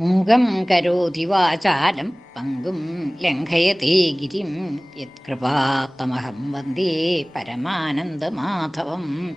മൂകം കരോതി വാചാലം പങ്കും ലംഘയത്തെ ഗിരിം. യത്കൃപാത്തമഹം വന്ദേ പരമാനന്ദമാധവം.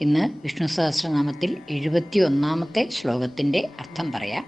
ഇന്ന് വിഷ്ണു സഹസ്രനാമത്തിൽ എഴുപത്തി ഒന്നാമത്തെ ശ്ലോകത്തിന്റെ അർത്ഥം പറയാം.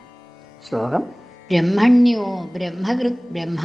ശ്ലോകം. ബ്രഹ്മണ്യോ ബ്രഹ്മകൃത് ബ്രഹ്മ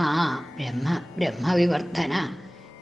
ബ്രഹ്മ ബ്രഹ്മവിവർദ്ധന.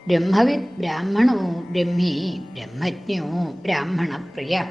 ബ്രഹ്മവിത് ബ്രാഹ്മണോ ബ്രഹ്മി ബ്രഹ്മജ്ഞോ ബ്രാഹ്മണപ്രിയ.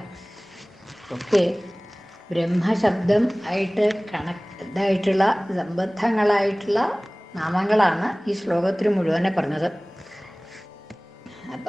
ഒക്കെ ബ്രഹ്മശബ്ദം ആയിട്ട് കണക്ക് ഇതായിട്ടുള്ള സംബന്ധങ്ങളായിട്ടുള്ള നാമങ്ങളാണ് ഈ ശ്ലോകത്തിൽ മുഴുവനെ പറഞ്ഞത്.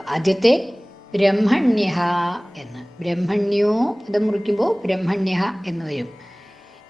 ആദ്യത്തെ ബ്രഹ്മണ്യ എന്ന്. ബ്രഹ്മണ്യോ ഇത് മുറിക്കുമ്പോൾ ബ്രഹ്മണ്യ എന്ന് വരും.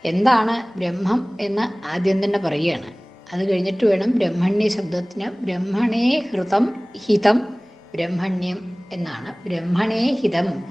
എന്താണ് ബ്രഹ്മം എന്ന് ആദ്യം തന്നെ പറയുകയാണ്. അത് കഴിഞ്ഞിട്ട് വേണം ബ്രഹ്മണ്യ ശബ്ദത്തിന് ബ്രഹ്മണേ ഹൃതം ഹിതം ബ്രഹ്മണ്യം എന്നാണ്. ബ്രഹ്മണേ ഹിതം.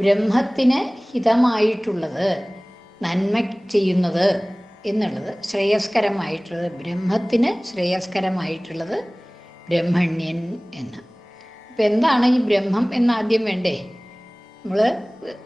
ബ്രഹ്മത്തിന് ഹിതമായിട്ടുള്ളത്. നന്മ ചെയ്യുന്നത് എന്നുള്ളത് ശ്രേയസ്കരമായിട്ടുള്ളത് ബ്രഹ്മത്തിന് ശ്രേയസ്കരമായിട്ടുള്ളത് ബ്രഹ്മണ്യൻ എന്ന്. ഇപ്പം എന്താണ് ഈ ബ്രഹ്മം എന്ന് ആദ്യം വേണ്ടേ? നമ്മൾ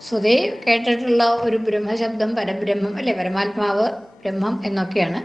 സ്വതേ കേട്ടിട്ടുള്ള ഒരു ബ്രഹ്മശബ്ദം പരബ്രഹ്മം അല്ലെ? പരമാത്മാവ് ബ്രഹ്മം എന്നൊക്കെയാണ്.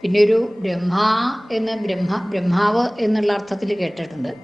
പിന്നെ ഒരു ബ്രഹ്മ എന്ന് ബ്രഹ്മ ബ്രഹ്മാവ് എന്നുള്ള അർത്ഥത്തിൽ കേട്ടിട്ടുണ്ട്.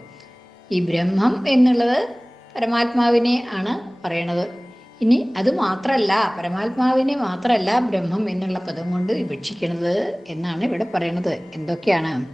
ഈ ബ്രഹ്മം എന്നുള്ളത് പരമാത്മാവിനെ ആണ് പറയണത്. ഇനി അത് മാത്രമല്ല പരമാത്മാവിനെ മാത്രമല്ല ബ്രഹ്മം എന്നുള്ള പദം കൊണ്ട് വിവക്ഷിക്കുന്നത് എന്നാണ് ഇവിടെ പറയുന്നത് എന്തൊക്കെയാണ്?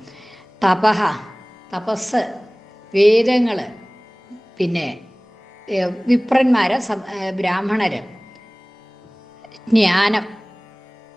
തപഹ തപസ് വേദങ്ങൾ പിന്നെ വിപ്രന്മാര് ബ്രാഹ്മണര് ജ്ഞാനം.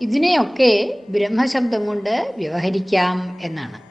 ഇതിനെയൊക്കെ ബ്രഹ്മശബ്ദം കൊണ്ട് വ്യവഹരിക്കാം എന്നാണ്.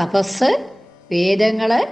തപസ് വേദങ്ങൾ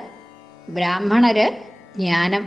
ബ്രാഹ്മണര് ജ്ഞാനം.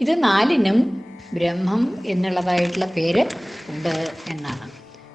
ഇത് നാലിനും ബ്രഹ്മം എന്നുള്ളതായിട്ടുള്ള പേര് ഉണ്ട് എന്നാണ്.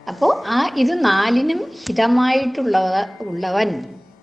അപ്പോൾ ആ ഇത് നാലിനും ഹിതമായിട്ടുള്ള ഉള്ളവൻ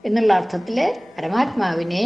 എന്നുള്ള അർത്ഥത്തിൽ പരമാത്മാവിനെ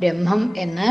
ബ്രഹ്മം എന്ന്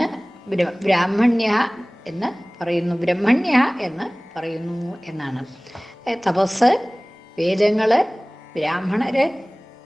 ബ്രാഹ്മണ്യ എന്ന് പറയുന്നു ബ്രഹ്മണ്യ എന്ന് പറയുന്നു എന്നാണ്. തപസ് വേദങ്ങൾ ബ്രാഹ്മണര്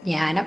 ജ്ഞാനം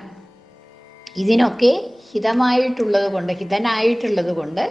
ഇതിനൊക്കെ ഹിതമായിട്ടുള്ളത് കൊണ്ട് ഹിതനായിട്ടുള്ളത് കൊണ്ട്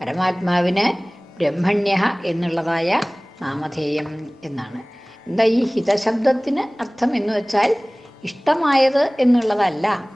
പരമാത്മാവിന് ബ്രഹ്മണ്യ എന്നുള്ളതായ നാമധേയം എന്നാണ്. എന്താ ഈ ഹിതശബ്ദത്തിന് അർത്ഥം എന്ന് വെച്ചാൽ ഇഷ്ടമായത് എന്നുള്ളതല്ല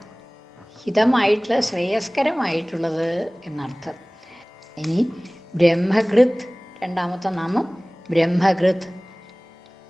ഹിതമായിട്ടുള്ള ശ്രേയസ്കരമായിട്ടുള്ളത് എന്നർത്ഥം. ഇനി ബ്രഹ്മകൃത് രണ്ടാമത്തെ നാമം ബ്രഹ്മകൃത്.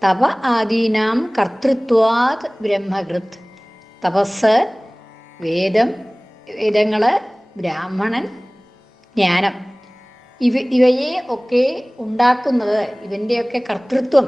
തപ ആദീനാം കർത്തൃത്വാത് ബ്രഹ്മകൃത്. തപസ് വേദം വേദങ്ങൾ ബ്രാഹ്മണൻ ജ്ഞാനം. ഇവ ഇവയെ ഒക്കെ ഉണ്ടാക്കുന്നത് ഇവന്റെയൊക്കെ കർത്തൃത്വം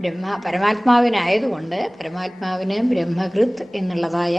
ബ്രഹ്മ പരമാത്മാവിനായതുകൊണ്ട് പരമാത്മാവിന് ബ്രഹ്മകൃത് എന്നുള്ളതായ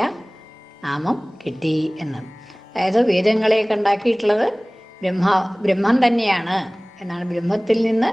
നാമം കിട്ടി എന്ന്. അതായത് വേദങ്ങളെയൊക്കെ ഉണ്ടാക്കിയിട്ടുള്ളത് ബ്രഹ്മ ബ്രഹ്മം തന്നെയാണ് എന്നാണ്. ബ്രഹ്മത്തിൽ നിന്ന്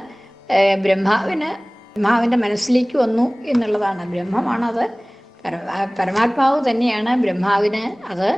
ബ്രഹ്മാവിന് ബ്രഹ്മാവിന്റെ മനസ്സിലേക്ക് വന്നു എന്നുള്ളതാണ്. ബ്രഹ്മമാണത് പരമാത്മാവ് തന്നെയാണ് ബ്രഹ്മാവിന് അത്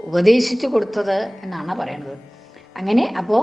ഉപദേശിച്ചു കൊടുത്തത് എന്നാണ് പറയുന്നത്. അങ്ങനെ അപ്പോൾ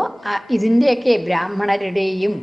ഇതിന്റെയൊക്കെ ബ്രാഹ്മണരുടെയും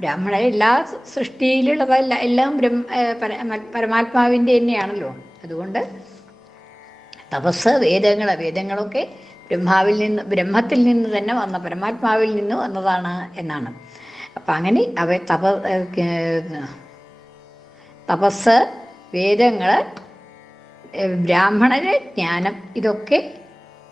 ബ്രാഹ്മണർ എല്ലാ സൃഷ്ടിയിലുള്ളതല്ല എല്ലാം ബ്രഹ്മ പരമാത്മാവിന്റെ തന്നെയാണല്ലോ. അതുകൊണ്ട് തപസ് വേദങ്ങൾ വേദങ്ങളൊക്കെ ബ്രഹ്മാവിൽ നിന്ന് ബ്രഹ്മത്തിൽ നിന്ന് തന്നെ വന്ന പരമാത്മാവിൽ നിന്ന് വന്നതാണ് എന്നാണ്. അപ്പം അങ്ങനെ അവ തപ തപസ് വേദങ്ങൾ ബ്രാഹ്മണര് ജ്ഞാനം ഇതൊക്കെ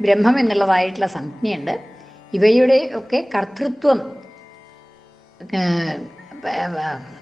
ബ്രഹ്മം എന്നുള്ളതായിട്ടുള്ള സംജ്ഞയുണ്ട്. ഇവയുടെ ഒക്കെ കർത്തൃത്വം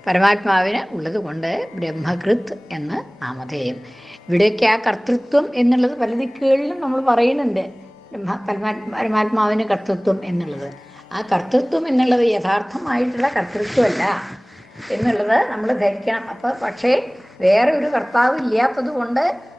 പരമാത്മാവിന് ഉള്ളത് കൊണ്ട് ബ്രഹ്മകൃത് എന്ന് നാമധേയം. ഇവിടെയൊക്കെ ആ കർത്തൃത്വം എന്നുള്ളത് പല ദിക്കുകളിലും നമ്മൾ പറയുന്നുണ്ട്. ബ്രഹ്മ പരമാത്മ പരമാത്മാവിന് കർത്തൃത്വം എന്നുള്ളത്. ആ കർത്തൃത്വം എന്നുള്ളത് യഥാർത്ഥമായിട്ടുള്ള കർത്തൃത്വമല്ല എന്നുള്ളത് നമ്മൾ ധരിക്കണം. അപ്പോൾ പക്ഷേ വേറെ ഒരു കർത്താവ് ഇല്ലാത്തത് കൊണ്ട്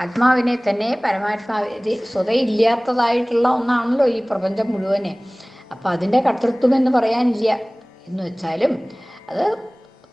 ആത്മാവിനെ തന്നെ പരമാത്മാവ് സ്വതേ ഇല്ലാത്തതായിട്ടുള്ള ഒന്നാണല്ലോ ഈ പ്രപഞ്ചം മുഴുവനെ. അപ്പം അതിന്റെ കർത്തൃത്വം എന്ന് പറയാനില്ല. എന്ന് വെച്ചാലും അത്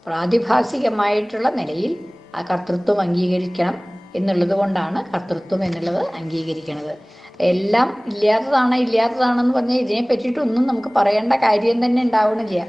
പ്രാതിഭാസികമായിട്ടുള്ള നിലയിൽ ആ കർത്തൃത്വം അംഗീകരിക്കണം എന്നുള്ളത് കൊണ്ടാണ് കർത്തൃത്വം എന്നുള്ളത് അംഗീകരിക്കുന്നത് എല്ലാം ഇല്ലാത്തതാണ് ഇല്ലാത്തതാണെന്ന് പറഞ്ഞാൽ ഇതിനെ പറ്റിയിട്ടൊന്നും നമുക്ക് പറയേണ്ട കാര്യം തന്നെ ഉണ്ടാവണില്ല.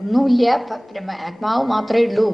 ഒന്നുമില്ല. ആത്മാവ് മാത്രമേ ഉള്ളൂ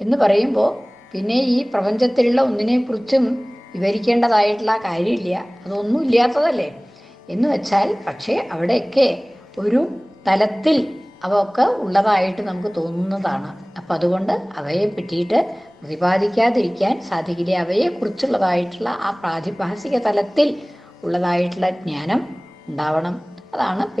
എന്ന് പറയുമ്പോൾ പിന്നെ ഈ പ്രപഞ്ചത്തിലുള്ള ഒന്നിനെക്കുറിച്ചും വിവരിക്കേണ്ടതായിട്ടുള്ള കാര്യമില്ല. അതൊന്നും ഇല്ലാത്തതല്ലേ? എന്ന് വെച്ചാൽ പക്ഷേ അവിടെയൊക്കെ ഒരു തലത്തിൽ അവയൊക്കെ ഉള്ളതായിട്ട് നമുക്ക് തോന്നുന്നതാണ്. അപ്പം അതുകൊണ്ട് അവയെ പറ്റിയിട്ട് പ്രതിപാദിക്കാതിരിക്കാൻ സാധിക്കില്ല. അവയെക്കുറിച്ചുള്ളതായിട്ടുള്ള ആ പ്രാതിഭാസിക തലത്തിൽ ഉള്ളതായിട്ടുള്ള ജ്ഞാനം ഉണ്ടാവണം. അതാണ്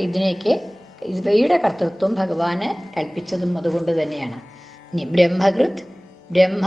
ഇതിനെയൊക്കെ ഇവയുടെ കർത്തൃത്വം ഭഗവാന് കൽപ്പിച്ചതും അതുകൊണ്ട് തന്നെയാണ്. ഇനി ബ്രഹ്മകൃത് ബ്രഹ്മ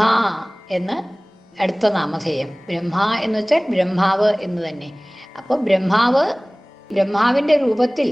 എന്ന് അടുത്ത നാമധേയം. ബ്രഹ്മ എന്ന് വെച്ചാൽ ബ്രഹ്മാവ് എന്ന് തന്നെ. അപ്പോൾ ബ്രഹ്മാവ് ബ്രഹ്മാവിന്റെ രൂപത്തിൽ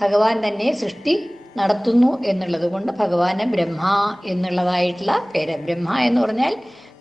ഭഗവാൻ തന്നെ സൃഷ്ടി നടത്തുന്നു എന്നുള്ളത് കൊണ്ട് ഭഗവാന് ബ്രഹ്മ എന്നുള്ളതായിട്ടുള്ള പേര്. ബ്രഹ്മ എന്ന് പറഞ്ഞാൽ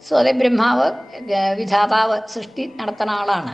സ്വതേ ബ്രഹ്മാവ് വിധാതാവ് സൃഷ്ടി നടത്തുന്ന ആളാണ്.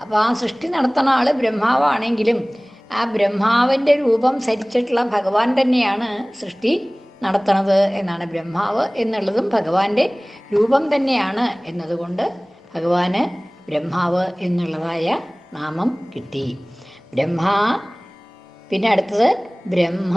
അപ്പോൾ ആ സൃഷ്ടി നടത്തുന്ന ആൾ ബ്രഹ്മാവാണെങ്കിലും ആ ബ്രഹ്മാവിന്റെ രൂപം സരിച്ചിട്ടുള്ള ഭഗവാൻ തന്നെയാണ് സൃഷ്ടി നടത്തണത് എന്നാണ് ബ്രഹ്മാവ് എന്നുള്ളതും ഭഗവാന്റെ രൂപം തന്നെയാണ് എന്നതുകൊണ്ട് ഭഗവാന് ബ്രഹ്മാവ് എന്നുള്ളതായ നാമം കിട്ടി. ബ്രഹ്മ പിന്നെ അടുത്തത് ബ്രഹ്മ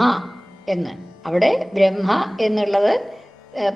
എന്ന്. അവിടെ ബ്രഹ്മ എന്നുള്ളത്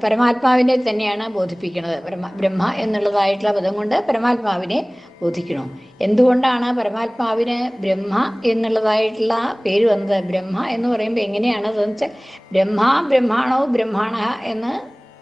പരമാത്മാവിനെ തന്നെയാണ് ബോധിപ്പിക്കുന്നത്. ബ്രഹ്മ എന്നുള്ളതായിട്ടുള്ള പദം കൊണ്ട് പരമാത്മാവിനെ ബോധിക്കണം എന്തുകൊണ്ടാണ് പരമാത്മാവിന് ബ്രഹ്മ എന്നുള്ളതായിട്ടുള്ള പേര് വന്നത്? ബ്രഹ്മ എന്ന് പറയുമ്പോൾ എങ്ങനെയാണ് അതെന്ന് വെച്ചാൽ ബ്രഹ്മ ബ്രഹ്മാണോ ബ്രഹ്മാണ എന്ന്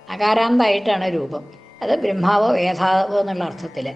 അകാരാന്തായിട്ടാണ് രൂപം. അത് ബ്രഹ്മാവോ വേധാവോ എന്നുള്ള അർത്ഥത്തിൽ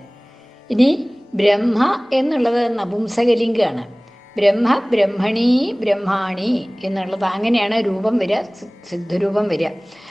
ഇനി ബ്രഹ്മ എന്നുള്ളത് നപുംസകലിംഗാണ്. ബ്രഹ്മ ബ്രഹ്മണി ബ്രഹ്മാണി എന്നുള്ളത് അങ്ങനെയാണ് രൂപം വരിക സിദ്ധരൂപം വരിക.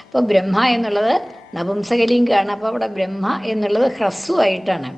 അപ്പോൾ ബ്രഹ്മ എന്നുള്ളത് നപുംസകലിംഗാണ്. അപ്പോൾ അവിടെ ബ്രഹ്മ എന്നുള്ളത് ഹ്രസ്വമായിട്ടാണ്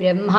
ബ്രഹ്മ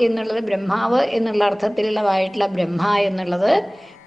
എന്നുള്ളത് ബ്രഹ്മാവ് എന്നുള്ള അർത്ഥത്തിലുള്ളതായിട്ടുള്ള ബ്രഹ്മ എന്നുള്ളത്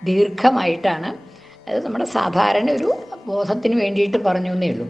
ദീർഘമായിട്ടാണ്. അത് നമ്മുടെ സാധാരണ ഒരു ബോധത്തിന് വേണ്ടിയിട്ട് പറഞ്ഞു എന്നേ ഉള്ളൂ.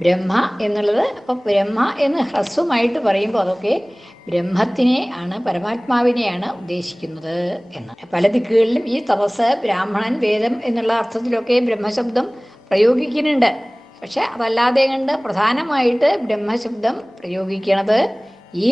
ബ്രഹ്മ എന്നുള്ളത് അപ്പോൾ ബ്രഹ്മ എന്ന് ഹ്രസ്വമായിട്ട് പറയുമ്പോൾ അതൊക്കെ ബ്രഹ്മത്തിനെ ആണ് പരമാത്മാവിനെയാണ് ഉദ്ദേശിക്കുന്നത് എന്ന്. പല ദിക്കുകളിലും ഈ തപസ് ബ്രാഹ്മണൻ വേദം എന്നുള്ള അർത്ഥത്തിലൊക്കെ ബ്രഹ്മശബ്ദം പ്രയോഗിക്കുന്നുണ്ട്. പക്ഷെ അതല്ലാതെ കണ്ട് പ്രധാനമായിട്ട് ബ്രഹ്മശബ്ദം പ്രയോഗിക്കണത് ഈ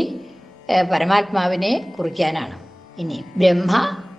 പരമാത്മാവിനെ കുറിക്കാനാണ്. ഇനി ബ്രഹ്മ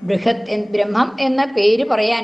ബൃഹത് ബ്രഹ്മം എന്ന പേര് പറയാൻ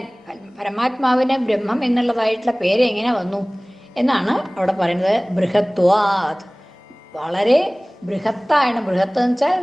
പരമാത്മാവിന് ബ്രഹ്മം എന്നുള്ളതായിട്ടുള്ള പേര് എങ്ങനെ വന്നു എന്നാണ് അവിടെ പറയുന്നത്. ബൃഹത്വാത് വളരെ ബൃഹത്താണ് ബൃഹത്ത് എന്ന് വെച്ചാൽ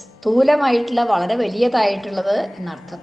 സ്ഥൂലമായിട്ടുള്ള വളരെ വലിയതായിട്ടുള്ളത് എന്നർത്ഥം.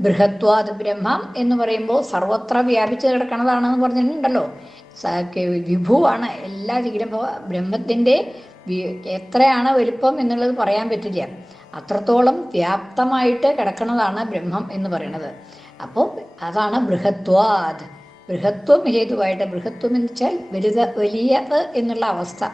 ബൃഹത്വാത് ബ്രഹ്മം എന്ന് പറയുമ്പോൾ സർവത്ര വ്യാപിച്ചു കിടക്കണതാണെന്ന് പറഞ്ഞിട്ടുണ്ടല്ലോ. വിഭുവാണ് എല്ലാ ഇപ്പോൾ ബ്രഹ്മത്തിന്റെ എത്രയാണ് വലുപ്പം എന്നുള്ളത് പറയാൻ പറ്റില്ല. അത്രത്തോളം വ്യാപ്തമായിട്ട് കിടക്കുന്നതാണ് ബ്രഹ്മം എന്ന് പറയുന്നത് അപ്പോൾ അതാണ് ബൃഹത്വാത് ബൃഹത്വം ഹേതുവായിട്ട് ബൃഹത്വം എന്ന് വെച്ചാൽ വലുത് വലിയത് എന്നുള്ള അവസ്ഥ.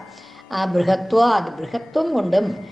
ആ ബൃഹത്വാത് ബൃഹത്വം കൊണ്ടും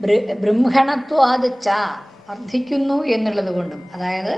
ബൃ- ബൃംഹണത്വാത് ച വർദ്ധിക്കുന്നു എന്നുള്ളത് കൊണ്ടും. അതായത്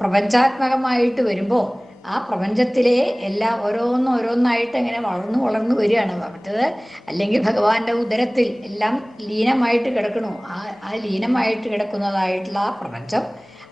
പ്രപഞ്ചാത്മകമായിട്ട് വരുമ്പോൾ ആ പ്രപഞ്ചത്തിലെ എല്ലാ ഓരോന്നും ഓരോന്നായിട്ട് ഇങ്ങനെ വളർന്നു വളർന്നു വരികയാണ്. മറ്റത് അല്ലെങ്കിൽ ഭഗവാന്റെ ഉദരത്തിൽ എല്ലാം ലീനമായിട്ട് കിടക്കണു. ആ ആ ലീനമായിട്ട് കിടക്കുന്നതായിട്ടുള്ള ആ പ്രപഞ്ചം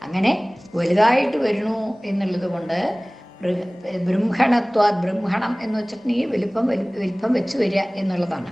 അങ്ങനെ വലുതായിട്ട് വരുന്നു എന്നുള്ളത് കൊണ്ട് ബ്രഹ്മണത്വാ ബ്രഹ്മണം എന്ന് വെച്ചിട്ടുണ്ടെങ്കിൽ വലിപ്പം വലുപ്പം വെച്ച് വരിക എന്നുള്ളതാണ്.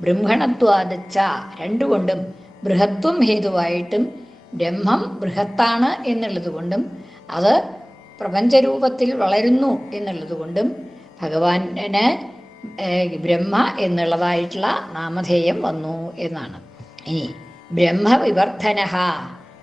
ബ്രഹ്മണത്വാദച്ച രണ്ടുകൊണ്ടും ബൃഹത്വം ഹേതുവായിട്ടും ബ്രഹ്മം ബൃഹത്താണ് എന്നുള്ളത് കൊണ്ടും അത് പ്രപഞ്ചരൂപത്തിൽ വളരുന്നു എന്നുള്ളത് കൊണ്ടും ഭഗവാന് ബ്രഹ്മ എന്നുള്ളതായിട്ടുള്ള നാമധേയം വന്നു എന്നാണ്. ഇനി ബ്രഹ്മവിവർദ്ധനഹ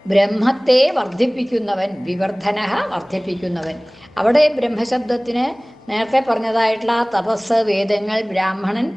ബ്രഹ്മത്തെ വർദ്ധിപ്പിക്കുന്നവൻ വിവർദ്ധന വർദ്ധിപ്പിക്കുന്നവൻ. അവിടെ ബ്രഹ്മശബ്ദത്തിന് നേരത്തെ പറഞ്ഞതായിട്ടുള്ള തപസ് വേദങ്ങൾ ബ്രാഹ്മണൻ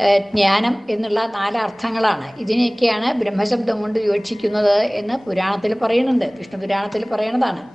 ജ്ഞാനം എന്നുള്ള നാല് അർത്ഥങ്ങളാണ്. ഇതിനെയൊക്കെയാണ് ബ്രഹ്മശബ്ദം കൊണ്ട് വിവക്ഷിക്കുന്നത് എന്ന് പുരാണത്തിൽ പറയുന്നുണ്ട്. വിഷ്ണു പുരാണത്തിൽ പറയുന്നതാണ്.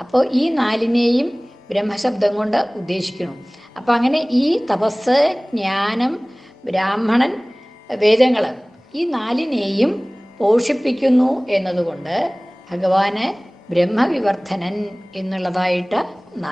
അപ്പോൾ ഈ നാലിനെയും ബ്രഹ്മശബ്ദം കൊണ്ട് ഉദ്ദേശിക്കുന്നു. അപ്പോൾ അങ്ങനെ ഈ തപസ് ജ്ഞാനം ബ്രാഹ്മണൻ വേദങ്ങൾ ഈ നാലിനെയും പോഷിപ്പിക്കുന്നു എന്നതുകൊണ്ട് ഭഗവാന് ബ്രഹ്മവിവർദ്ധനൻ എന്നുള്ളതായിട്ട്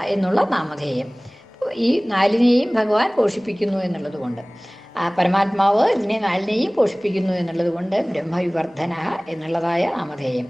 എന്നുള്ള നാമധേയം. ഈ നാലിനെയും ഭഗവാൻ പോഷിപ്പിക്കുന്നു എന്നുള്ളത് കൊണ്ട് ആ പരമാത്മാവ് ഇതിനെ നാലിനെയും പോഷിപ്പിക്കുന്നു എന്നുള്ളത് കൊണ്ട് ബ്രഹ്മവിവർദ്ധന എന്നുള്ളതായ നാമധേയം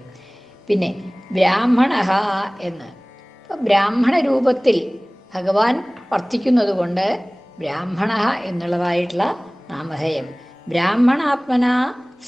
പിന്നെ ബ്രാഹ്മണ എന്ന്. ബ്രാഹ്മണ രൂപത്തിൽ ഭഗവാൻ വർത്തിക്കുന്നത് കൊണ്ട് ബ്രാഹ്മണ എന്നുള്ളതായിട്ടുള്ള നാമധേയം ബ്രാഹ്മണാത്മന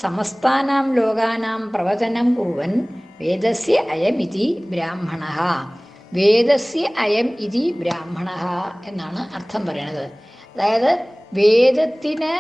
സമസ്താനാം ലോകാനാം പ്രവചനം കുറുവൻ വേദസ്യ ഇതി ബ്രാഹ്മണ വേദസ്യ അയം ഇതി ബ്രാഹ്മണ എന്നാണ് അർത്ഥം പറയണത് അതായത് വേദത്തിന്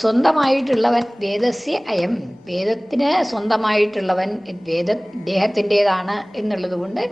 സ്വന്തമായിട്ടുള്ളവൻ വേദസ്യ അയം. വേദത്തിന് സ്വന്തമായിട്ടുള്ളവൻ വേദ ഇദ്ദേഹത്തിന്റെതാണ് എന്നുള്ളത് കൊണ്ട്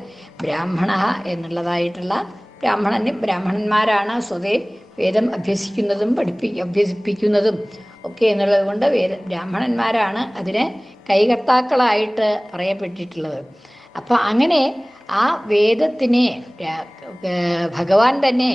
ബ്രാഹ്മണ എന്നുള്ളതായിട്ടുള്ള ബ്രാഹ്മണന് ബ്രാഹ്മണന്മാരാണ് സ്വതേ വേദം അഭ്യസിക്കുന്നതും പഠിപ്പി അഭ്യസിപ്പിക്കുന്നതും ഒക്കെ എന്നുള്ളത് കൊണ്ട് വേദ ബ്രാഹ്മണന്മാരാണ് അതിന് കൈകർത്താക്കളായിട്ട് പറയപ്പെട്ടിട്ടുള്ളത്. അപ്പം അങ്ങനെ ആ വേദത്തിനെ ഭഗവാൻ തന്നെ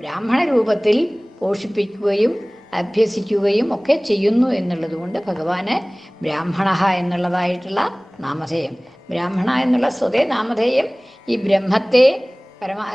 ബ്രാഹ്മണ രൂപത്തിൽ പോഷിപ്പിക്കുകയും അഭ്യസിക്കുകയും ഒക്കെ ചെയ്യുന്നു എന്നുള്ളത് കൊണ്ട് ഭഗവാന് ബ്രാഹ്മണ എന്നുള്ളതായിട്ടുള്ള നാമധേയം. ബ്രാഹ്മണ എന്നുള്ള സ്വതേ നാമധേയം ഈ ബ്രഹ്മത്തെ പരമാ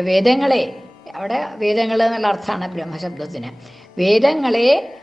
വേദങ്ങളെ അവിടെ വേദങ്ങൾ എന്നുള്ള അർത്ഥമാണ് ബ്രഹ്മശബ്ദത്തിന്. വേദങ്ങളെ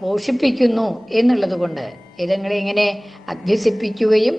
പോഷിപ്പിക്കുന്നു എന്നുള്ളത് കൊണ്ട് വേദങ്ങളെ ഇങ്ങനെ അഭ്യസിപ്പിക്കുകയും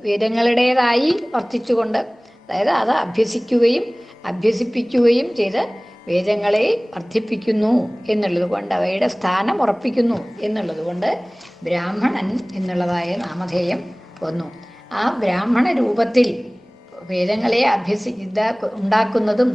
വേദങ്ങളുടേതായി വർത്തിച്ചുകൊണ്ട് അതായത് അത് അഭ്യസിക്കുകയും അഭ്യസിപ്പിക്കുകയും ചെയ്ത് വേദങ്ങളെ വർദ്ധിപ്പിക്കുന്നു എന്നുള്ളത് കൊണ്ട് അവയുടെ സ്ഥാനം ഉറപ്പിക്കുന്നു എന്നുള്ളത് കൊണ്ട് ബ്രാഹ്മണൻ എന്നുള്ളതായ നാമധേയം വന്നു. ആ ബ്രാഹ്മണ രൂപത്തിൽ വേദങ്ങളെ അഭ്യസി ഉണ്ടാക്കുന്നതും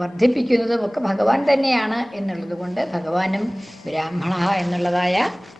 വർദ്ധിപ്പിക്കുന്നതും ഒക്കെ ഭഗവാൻ തന്നെയാണ് എന്നുള്ളത് കൊണ്ട് ഭഗവാനും ബ്രാഹ്മണ എന്നുള്ളതായ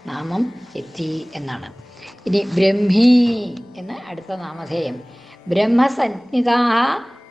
നാമം എത്തി എന്നാണ്. ഇനി ബ്രഹ്മി എന്ന് അടുത്ത നാമധേയം. ബ്രഹ്മസന്നിധാ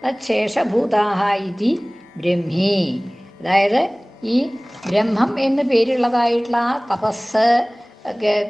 തച്ഛേഷഭൂതാ ഇതി ബ്രഹ്മി. അതായത് ഈ ബ്രഹ്മം എന്ന് പേരുള്ളതായിട്ടുള്ള ആ തപസ്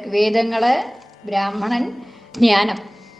വേദങ്ങൾ ബ്രാഹ്മണൻ ജ്ഞാനം.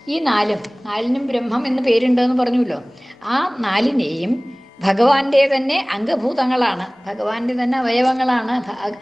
ഈ നാലും നാലിനും ബ്രഹ്മം എന്ന് പേരുണ്ടെന്ന് പറഞ്ഞല്ലോ ആ നാലിനെയും ഭഗവാന്റെ തന്നെ അംഗഭൂതങ്ങളാണ്. ഭഗവാന്റെ തന്നെ അവയവങ്ങളാണ്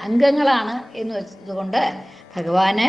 അംഗങ്ങളാണ് എന്ന് വെച്ചതുകൊണ്ട് ഭഗവാന്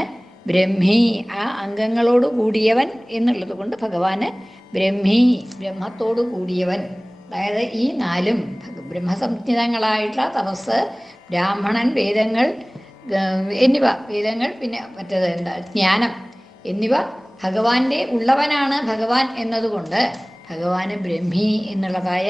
ബ്രഹ്മി. ആ അംഗങ്ങളോട് കൂടിയവൻ എന്നുള്ളത് കൊണ്ട് ഭഗവാന് ബ്രഹ്മി ബ്രഹ്മത്തോട് കൂടിയവൻ. അതായത് ഈ നാലും ബ്രഹ്മസംഹിതങ്ങളായിട്ടുള്ള തപസ് ബ്രാഹ്മണൻ വേദങ്ങൾ എന്നിവ വേദങ്ങൾ പിന്നെ മറ്റേത് എന്താ ജ്ഞാനം എന്നിവ ഭഗവാന്റെ ഉള്ളവനാണ് ഭഗവാൻ എന്നതുകൊണ്ട് ഭഗവാന് ബ്രഹ്മി എന്നുള്ളതായ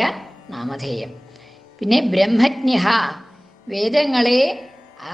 നാമധേയം. പിന്നെ ബ്രഹ്മജ്ഞ വേദങ്ങളെ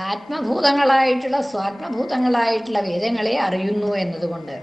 ആത്മഭൂതങ്ങളായിട്ടുള്ള സ്വാത്മഭൂതങ്ങളായിട്ടുള്ള വേദങ്ങളെ അറിയുന്നു എന്നതുകൊണ്ട്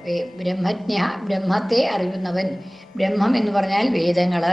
ബ്രഹ്മജ്ഞ ബ്രഹ്മത്തെ അറിയുന്നവൻ ബ്രഹ്മം എന്ന് പറഞ്ഞാൽ വേദങ്ങൾ.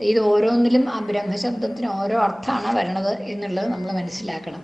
ഇത് ഓരോന്നിലും ആ ബ്രഹ്മശബ്ദത്തിന് ഓരോ അർത്ഥമാണ് വരണത് എന്നുള്ളത് നമ്മൾ മനസ്സിലാക്കണം.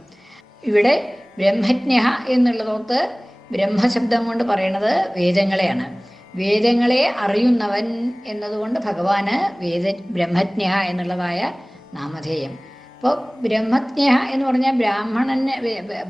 ഇവിടെ ബ്രഹ്മജ്ഞ എന്നുള്ളതോത്ത് ബ്രഹ്മശബ്ദം കൊണ്ട് പറയണത് വേദങ്ങളെയാണ്. വേദങ്ങളെ അറിയുന്നവൻ എന്നതുകൊണ്ട് ഭഗവാന് വേദ ബ്രഹ്മജ്ഞ എന്നുള്ളതായ നാമധേയം. അപ്പോൾ ബ്രഹ്മജ്ഞ എന്ന് പറഞ്ഞാൽ ബ്രാഹ്മണന്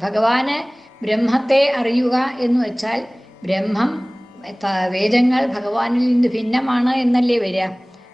ഭഗവാന് ബ്രഹ്മത്തെ അറിയുക എന്ന് വെച്ചാൽ ബ്രഹ്മം വേദങ്ങൾ ഭഗവാനിൽ നിന്ന് ഭിന്നമാണ് എന്നല്ലേ വരിക?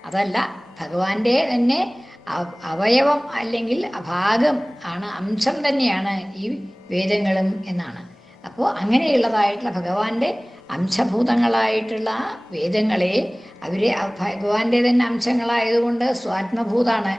അതല്ല ഭഗവാന്റെ തന്നെ അവ- അവയവം അല്ലെങ്കിൽ ഭാഗം ആണ് അംശം തന്നെയാണ് ഈ വേദങ്ങളും എന്നാണ്. അപ്പോൾ അങ്ങനെയുള്ളതായിട്ടുള്ള ഭഗവാന്റെ അംശഭൂതങ്ങളായിട്ടുള്ള വേദങ്ങളെ അവരെ ഭഗവാന്റെ തന്നെ അംശങ്ങളായതുകൊണ്ട് സ്വാത്മഭൂതാണ്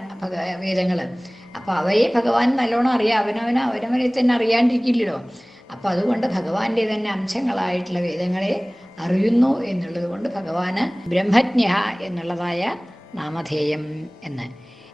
വേദങ്ങൾ അപ്പൊ അവയെ ഭഗവാൻ നല്ലോണം അറിയാം. അവനവന് അവനവനെ തന്നെ അറിയാണ്ടിരിക്കില്ലല്ലോ. അപ്പൊ അതുകൊണ്ട് ഭഗവാന്റെ തന്നെ അംശങ്ങളായിട്ടുള്ള വേദങ്ങളെ അറിയുന്നു എന്നുള്ളത് കൊണ്ട് ഭഗവാന് ബ്രഹ്മജ്ഞ എന്നുള്ളതായ നാമധേയം എന്ന്.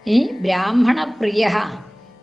ഈ ബ്രാഹ്മണപ്രിയ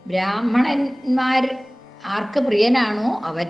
ബ്രാഹ്മണന്മാർ ആർക്ക് പ്രിയനാണോ അവൻ?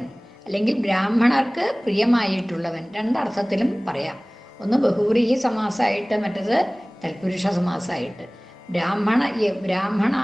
അല്ലെങ്കിൽ ബ്രാഹ്മണർക്ക് പ്രിയമായിട്ടുള്ളവൻ? രണ്ടർത്ഥത്തിലും പറയാം. ഒന്ന് ബഹുവ്രീഹി സമാസമായിട്ട് മറ്റത് തൽപുരുഷ സമാസമായിട്ട് ബ്രാഹ്മണ ബ്രാഹ്മണ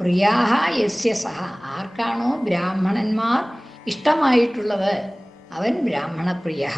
പ്രിയാഹ യസ്യ സഹ. ആർക്കാണോ ബ്രാഹ്മണന്മാർ ഇഷ്ടമായിട്ടുള്ളത്? അവൻ ബ്രാഹ്മണപ്രിയ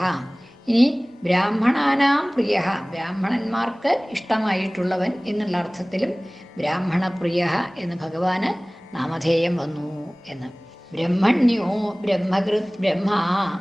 ഇനി ബ്രാഹ്മണാനാം പ്രിയ. ബ്രാഹ്മണന്മാർക്ക് ഇഷ്ടമായിട്ടുള്ളവൻ എന്നുള്ള അർത്ഥത്തിലും ബ്രാഹ്മണപ്രിയ എന്ന് ഭഗവാന് നാമധേയം വന്നു എന്ന്. ബ്രഹ്മണ്യോ ബ്രഹ്മകൃത് ബ്രഹ്മ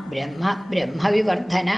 ബ്രഹ്മ ബ്രഹ്മവിവർദ്ധന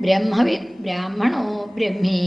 ബ്രഹ്മവി ബ്രാഹ്മണോ ബ്രഹ്മീ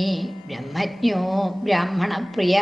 ബ്രഹ്മജ്ഞോ ബ്രാഹ്മണപ്രിയ.